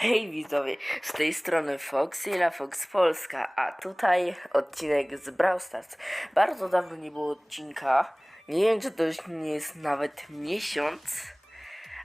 Hej widzowie, z tej strony Foxyla Fox Polska, a tutaj odcinek z Brawl Stars. Bardzo dawno nie było odcinka, nie wiem czy to już nie jest nawet miesiąc,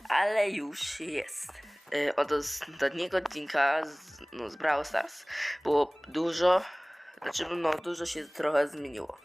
ale już jest. Yy, Od ostatniego odcinka z, no, z Brawl Stars było dużo, znaczy no dużo się trochę zmieniło.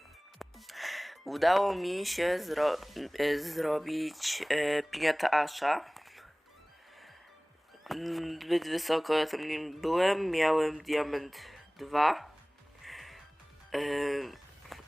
Udało mi się zro y, zrobić y, piniata Asha. Zbyt wysoko ja tam nie byłem. Miałem diament 2. Yy,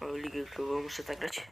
o ligę klubową muszę zagrać.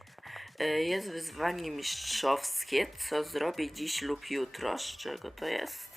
Yy, jest wyzwanie mistrzowskie, co zrobię dziś lub jutro. Z czego to jest?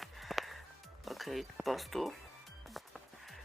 Okej, po prostu.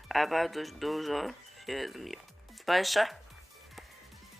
A bardzo dużo się zmieniło. Co jeszcze?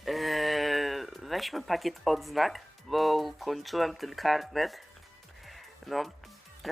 Yy, weźmy pakiet odznak, bo kończyłem ten karnet. No,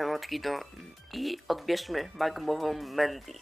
emotki do... I odbierzmy magmową Mandy.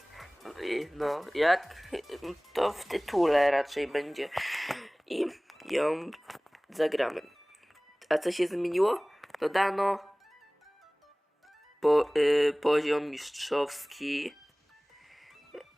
No, jak to w tytule raczej będzie. I ją zagramy. A co się zmieniło? Dodano po, yy, poziom mistrzowski.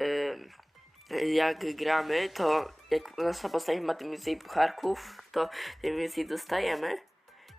Yy, jak gramy, to jak nasza postać ma tym więcej pucharków, to tym więcej dostajemy.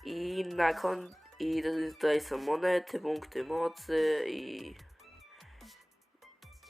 I na kon i tutaj są monety, punkty mocy i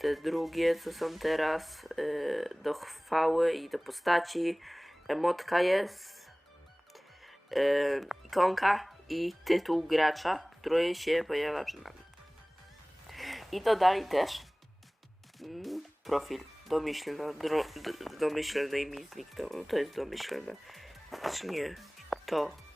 te drugie, co są teraz, yy, do chwały i do postaci. Emotka jest, yy, ikonka i tytuł gracza, który się pojawia przed nami. I dodali też mm, profil domyślny, dro, domyślny mi zniknął. No to jest domyślne. Znaczy nie, to.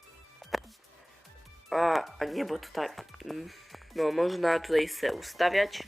A, a nie, bo mm, No, można tutaj se ustawiać.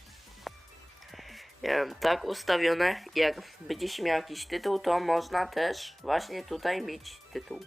Ja tak ustawione. Jak będziesz miał jakiś tytuł, to można też właśnie tutaj mieć tytuł.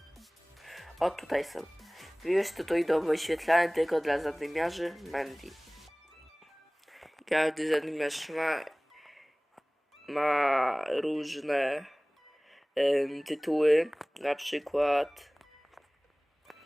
O, tutaj są. Wybierz tytuł do wyświetlania tylko dla zadymiarzy Mandy. Każdy zadymiarz ma ma różne tytuły, na przykład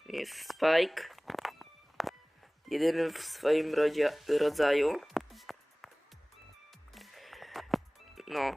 jest Spike, jedyny w swoim rodzaju. No.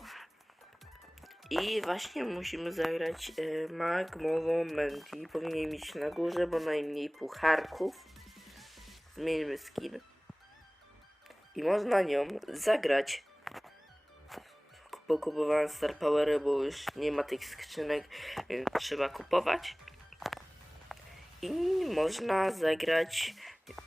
I właśnie musimy zagrać e, magmową Mandy. Powinien mieć na górze, bo najmniej pucharków. Zmieńmy skin. I można nią zagrać bo kupowałem Star Powery, bo już nie ma tych skrzynek, więc trzeba kupować. I można zagrać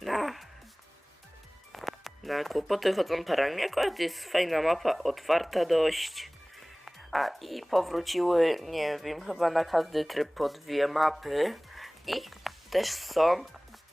na na kłopoty chodzą parami. Akurat jest fajna mapa, otwarta dość. A i powróciły, nie wiem, chyba na każdy tryb po dwie mapy. I też są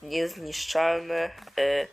niezniszczalne e,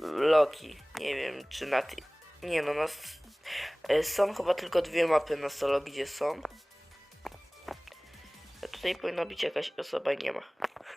Loki. Nie wiem, czy na. Nie no, na... s- e, Są chyba tylko dwie mapy na solo, gdzie są. Tutaj powinna być jakaś osoba, nie ma.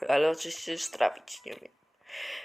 Ale oczywiście już trafić nie wiem.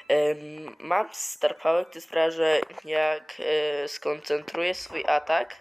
Em, mam Star Power, który sprawia, że jak e, skoncentruję swój atak,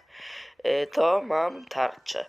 e, to mam tarczę.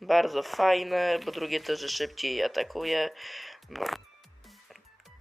Bardzo fajne, bo drugie to, że szybciej atakuje. No.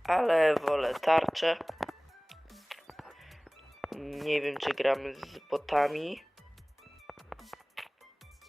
Ale wolę tarczę. Nie wiem, czy gramy z botami.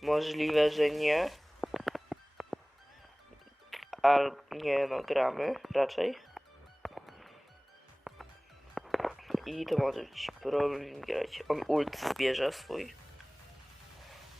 Możliwe, że nie. Al nie, no gramy raczej. I to może być problem grać. On ult zbierze swój.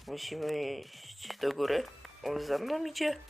Musimy iść do góry. On za mną idzie.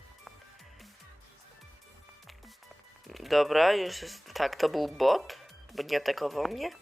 Dobra, już jest... Tak, to był bot, bo nie atakował mnie.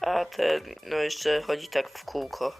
A ten, no jeszcze chodzi tak w kółko.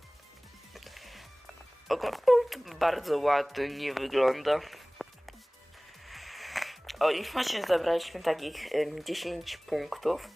Ult bardzo ładnie wygląda. O, i właśnie zabraliśmy takich em, 10 punktów.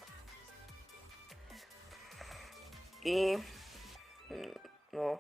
I mm, no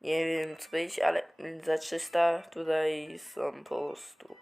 nie wiem co powiedzieć, ale za 300 tutaj są po prostu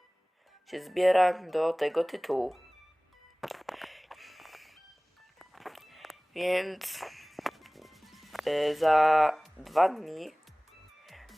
się zbiera do tego tytułu. Więc e, za dwa dni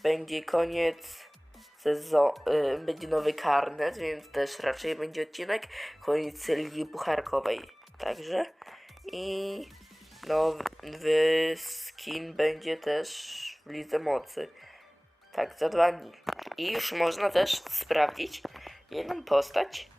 będzie koniec sezonu, będzie nowy karnet, więc też raczej będzie odcinek koniec Ligi Pucharkowej. Także i nowy skin będzie też w Lidze Mocy. Tak, za dwa dni. I już można też sprawdzić jedną postać.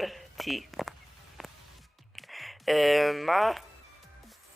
RT. Yy, ma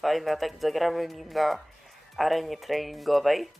fajny atak, zagramy nim na arenie treningowej.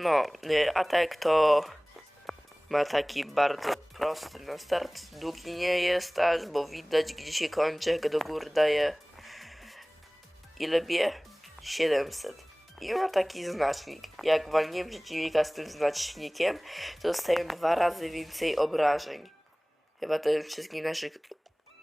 No, y, atak to ma taki bardzo prosty na start. Długi nie jest aż, bo widać gdzie się kończy, jak do góry daje. Ile bije? 700. I ma taki znacznik. Jak walnie przeciwnika z tym znacznikiem, to dostaje dwa razy więcej obrażeń. Chyba to jest wszystkich naszych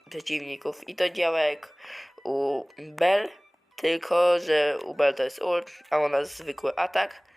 przeciwników. I to działa jak u Bell, tylko że u Bell to jest ult, a u nas zwykły atak.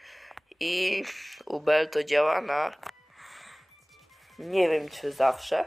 I u Bell to działa na. Nie wiem czy zawsze.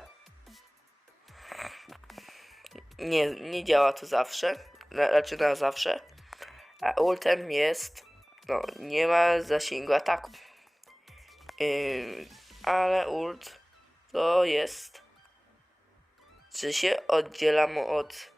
Nie, nie działa to zawsze. Na, znaczy na zawsze. A ultem jest. No, nie ma zasięgu ataku. Ym, ale ult to jest. Czy się oddziela mu od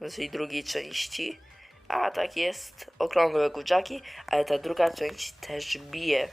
naszej drugiej części. A tak jest okrągłe kurczaki, ale ta druga część też bije.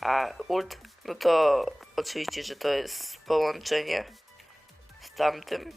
A ult, no to oczywiście, że to jest połączenie z tamtym.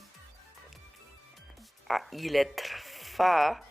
A ile trwa?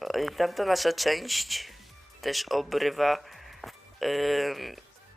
No, tamta nasza część też obrywa ym,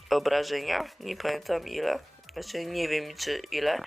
obrażenia. Nie pamiętam ile. Znaczy nie wiem czy ile.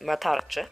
Ma tarczę.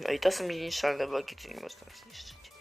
No i to są niezniszczalne bloki, czyli można zniszczyć.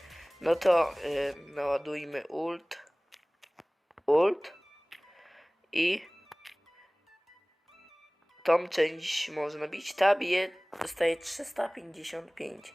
No to y, naładujmy ult. Ult. I tą część można bić. Ta bije dostaje 355.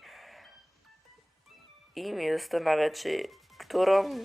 I mnie zastanawia, czy którą,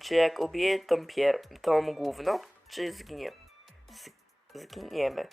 czy jak ubije tą, pier tą główną, czy zginie. Z zginiemy.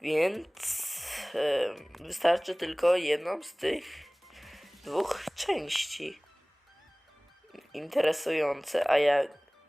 Więc wystarczy tylko jedną z tych dwóch części. Interesujące, a ja.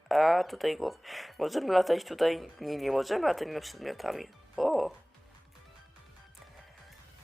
A tutaj głow. Możemy latać tutaj. Nie, nie możemy latać nad przedmiotami. O!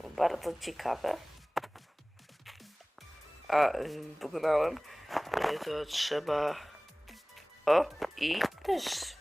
Bardzo ciekawe. A, pokonałem. Y, To trzeba. O! I też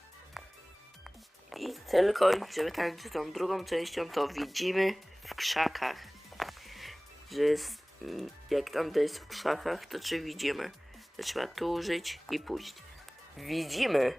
i tylko, żeby tańczyć tą drugą częścią, to widzimy w krzakach. Że jest, mm, jak tam to jest w krzakach, to czy widzimy? To trzeba tu użyć i pójść. Widzimy.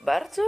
Bardzo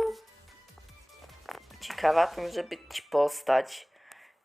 ciekawa to może być postać.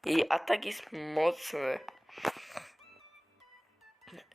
Jej atak jest mocny.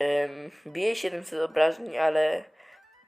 Um, bije 700 obrażeń, ale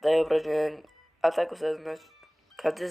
daje obrażenia ataku zaznacz... Każdy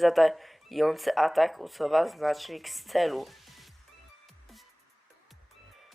zadający atak usuwa znacznik z celu.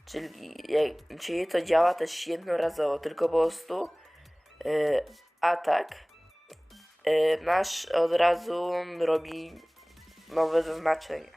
Czyli, jak, czyli to działa też jednorazowo, tylko po prostu y, atak y, nasz od razu robi nowe zaznaczenie.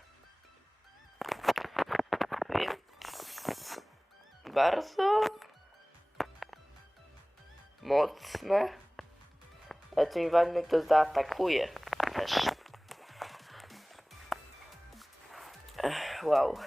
Więc bardzo mocne. Ale to nie ważne, kto zaatakuje też. Wow.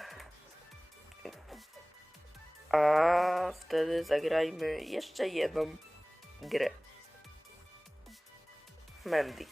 A wtedy zagrajmy jeszcze jedną grę. Mandy.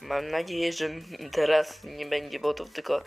Mam nadzieję, że teraz nie będzie botów, tylko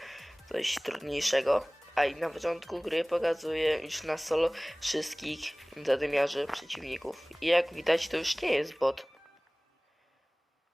coś trudniejszego. A i na początku gry pokazuje już na solo wszystkich zadymiarzy przeciwników. I jak widać to już nie jest bot.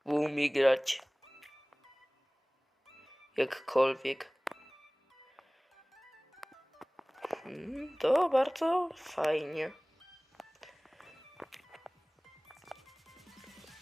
Umie grać. Jakkolwiek. Mm, To bardzo fajnie.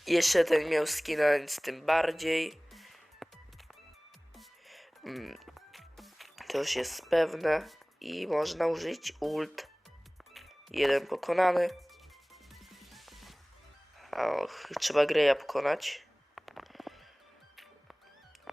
Jeszcze ten miał skina, więc tym bardziej. Mm, to już jest pewne. I można użyć ult. Jeden pokonany. Och, trzeba Greya pokonać.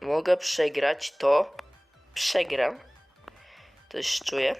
Mogę przegrać to. Przegram. To już czuję.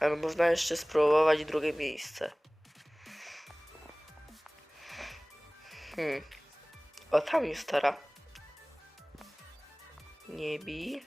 Ale można jeszcze spróbować drugie miejsce. Hmm. O, tam jest stara. Nie bij.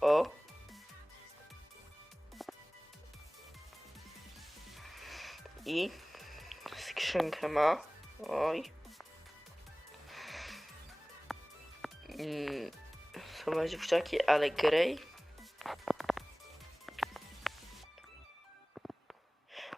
O. I skrzynkę ma. Oj. Mm, są dziewczaki, ale Grey.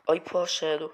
Oj, poszedł.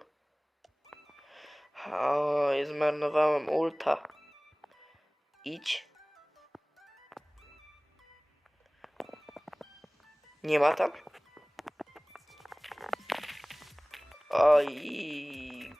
Oj, zmarnowałem ulta. Idź. Nie ma tam? Oj,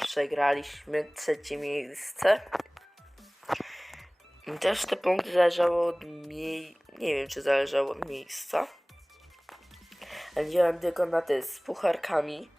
przegraliśmy trzecie miejsce. Też te punkty zależało od mniej... Nie wiem, czy zależało od miejsca. Ale działałem tylko na te z pucharkami.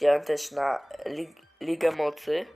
Działałem też na lig Ligę Mocy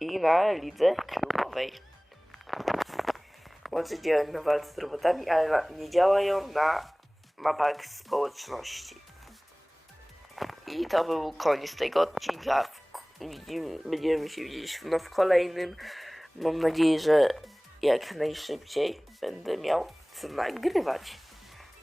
i na lidze klubowej. Może działają na walce z robotami, ale nie działają na mapach społeczności. I to był koniec tego odcinka. Widzimy, będziemy się widzieć no, w kolejnym. Mam nadzieję, że jak najszybciej będę miał co nagrywać.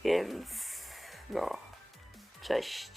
Więc no, cześć.